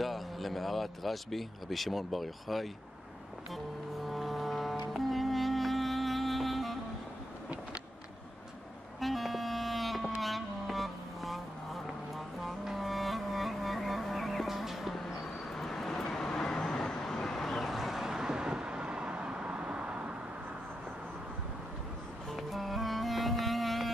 ירידה למערת רשב"י, רבי שמעון בר יוחאי.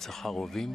עץ החרובים.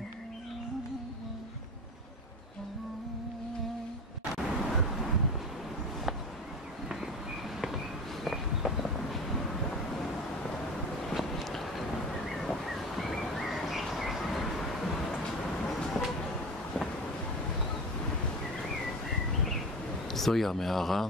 זוהי המערה.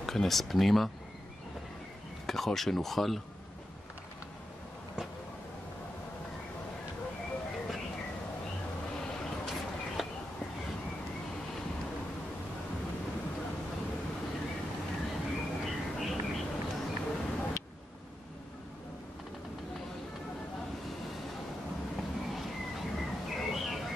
ניכנס פנימה ככל שנוכל.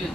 No,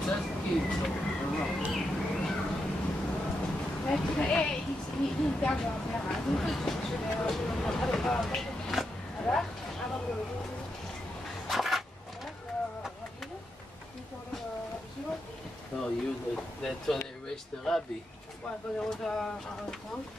usually that's when they erase the Rabbi. What, but it was, uh, uh,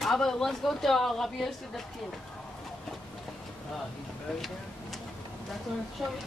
Aber let's go to uh, Rabbi Yosef the Pin. Ah, he's buried there? That's what it's showing.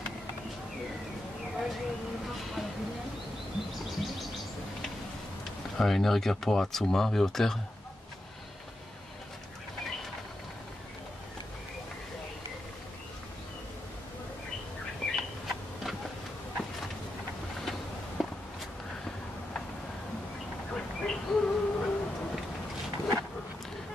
האנרגיה פה עצומה ביותר.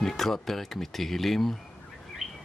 נקרא פרק מתהילים,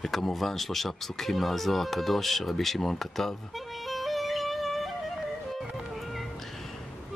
וכמובן שלושה פסוקים מהזוהר הקדוש שרבי שמעון כתב.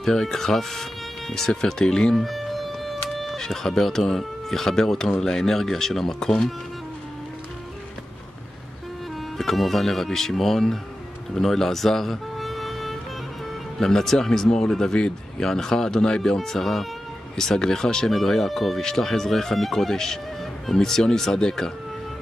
פרק כ' מספר תהילים, שיחבר אותנו, אותנו לאנרגיה של המקום, וכמובן לרבי שמעון, לבנו אלעזר, למנצח מזמור לדוד, יענך אדוני ביום צרה, ישגבך שם אלוהי יעקב, ישלח עזריך מקודש, ומציון יסעדך,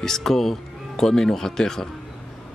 יזכור כל מנוחתך,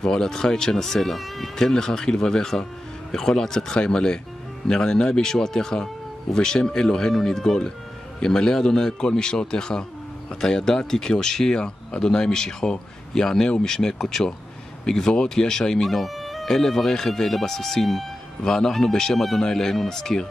ועולתך את שנסה ייתן לך כלבביך, וכל עצתך ימלא, נרננה בישועתך, ובשם אלוהינו נדגול. ימלא אדוני כל משלותיך, אתה ידעתי כי הושיע אדוני משיחו, יענהו משמי קודשו. בגברות ישע ימינו, אלה ברכב ואלה בסוסים, ואנחנו בשם אדוני אלוהינו נזכיר.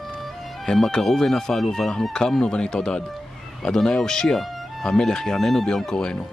המה קראו ונפלו, ואנחנו קמנו ונתעודד. אדוני הושיע, המלך יעננו ביום קוראנו.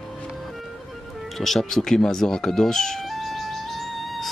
שלושה פסוקים מהזוהר הקדוש,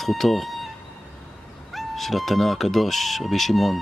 זכותו של התנא הקדוש, רבי שמעון,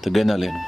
תגן עלינו.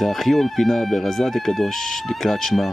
דאחי אולפינה ברזה דקדוש לקראת שמע,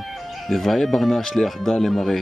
דבעי ברנש ליחדה למראה,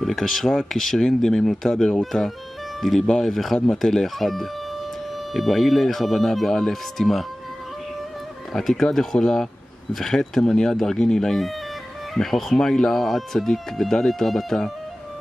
ולקשרה קשרין דמימנותה ברעותה, דליבה ואחד מטה לאחד. ובאי לכוונה באלף סתימה. עתיקה דחולה וחטא תימניה דרגין עילאים. מחוכמה הילאה עד צדיק ודלת רבתה,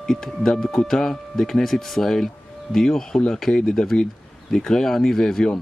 התדבקותה דכנסת ישראל, דיו חולקי דדוד, דקרא עני ואביון.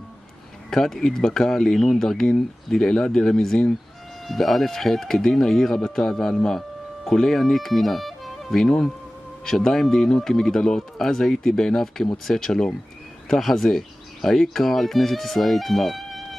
כת התבקה לעינון דרגין דלעילה דרמיזין, ואלף חטא כדין העיר רבתה ועלמה, כולי עניק מינה, והינון שדיים דהינון כמגדלות, אז הייתי בעיניו כמוצאת שלום. תחה זה, היקרא על כנסת ישראל תמר,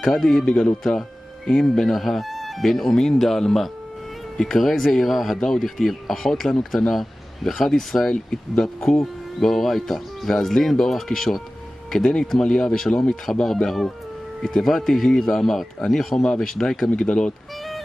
כדי היא בגלותה, אם בנהה, בן אומין דעלמה. יקרא זה עירה הדאו דכתיב, אחות לנו קטנה, וחד ישראל התדבקו באורייתא, ואזלין באורח קישוט, כדי נתמליה ושלום יתחבר בהוא. התבעתי היא ואמרת, אני חומה ושדי כמגדלות,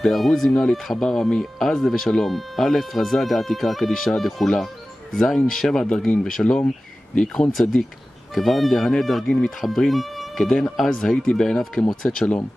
בהוא זימנה להתחבר עמי, אז ושלום, א' רזה דעתיקה קדישה דחולה, ז' שבע דרגין ושלום, ויקרון צדיק, כיוון דהנה דרגין מתחברין, כדן אז הייתי בעיניו כמוצאת שלום.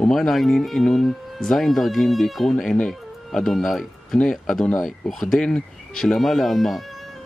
ומרן עינין אינון ז' דרגין ויקרון עיני, אדוני, פני אדוני, וכדן שלמה לעלמה,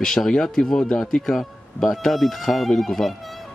ושריה תבוא דעתיקה, בעתה דדחר ולגובה.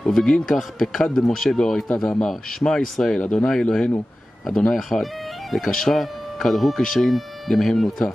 ובגין כך פקד משה באורייתא ואמר, שמע ישראל, אדוני אלוהינו, אדוני אחד, לקשרה כלהו קשרין למהימנותה.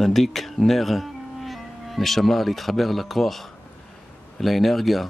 נדיק נר נשמה להתחבר לכוח, לאנרגיה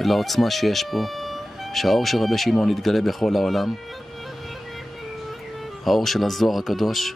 ולעוצמה שיש פה, שהאור של רבי שמעון יתגלה בכל העולם, האור של הזוהר הקדוש,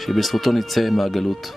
שבזכותו נצא מהגלות.